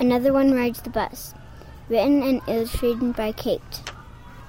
Another one rides the bus. Written and illustrated by Kate.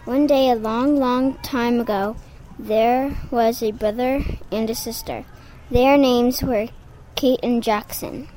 One day, a long, long time ago, there was a brother and a sister. Their names were Kate and Jackson.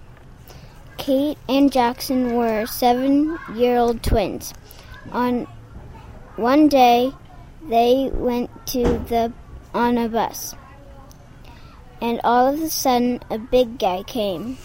Kate and Jackson were seven year old twins. On one day, they went to the on a bus, and all of a sudden, a big guy came.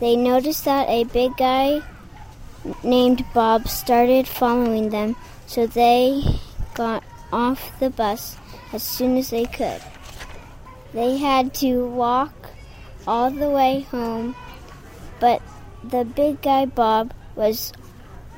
They noticed that a big guy named Bob started following them, so they got off the bus as soon as they could. They had to walk all the way home, but the big guy Bob was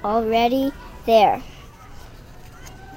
already there.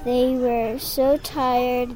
They were so tired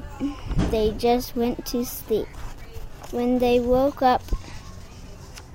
they just went to sleep. When they woke up,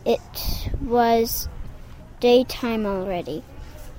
it was daytime already,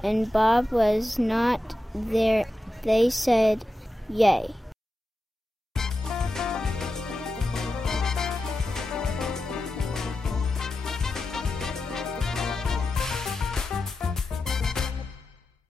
and Bob was not there. They said, Yay.